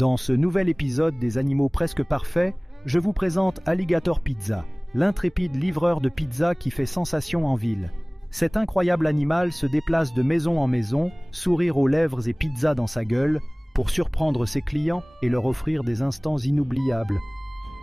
Dans ce nouvel épisode des animaux presque parfaits, je vous présente Alligator Pizza, l'intrépide livreur de pizza qui fait sensation en ville. Cet incroyable animal se déplace de maison en maison, sourire aux lèvres et pizza dans sa gueule, pour surprendre ses clients et leur offrir des instants inoubliables.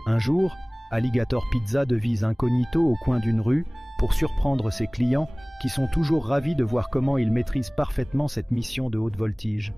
Un jour, Alligator Pizza devise incognito au coin d'une rue pour surprendre ses clients qui sont toujours ravis de voir comment il maîtrise parfaitement cette mission de haute voltige.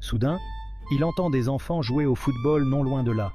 Soudain, il entend des enfants jouer au football non loin de là.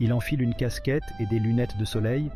Il enfile une casquette et des lunettes de soleil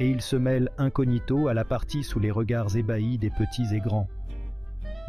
et il se mêle incognito à la partie sous les regards ébahis des petits et grands.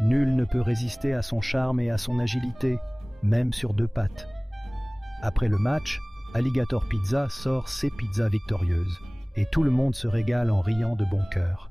Nul ne peut résister à son charme et à son agilité, même sur deux pattes. Après le match, Alligator Pizza sort ses pizzas victorieuses, et tout le monde se régale en riant de bon cœur.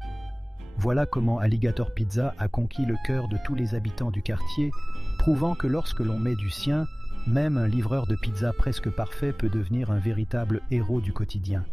Voilà comment Alligator Pizza a conquis le cœur de tous les habitants du quartier, prouvant que lorsque l'on met du sien, même un livreur de pizza presque parfait peut devenir un véritable héros du quotidien.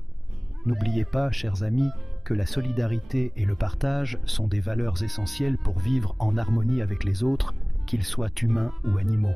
N'oubliez pas, chers amis, que la solidarité et le partage sont des valeurs essentielles pour vivre en harmonie avec les autres, qu'ils soient humains ou animaux.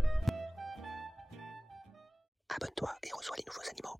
Abonne-toi et reçois les nouveaux animaux.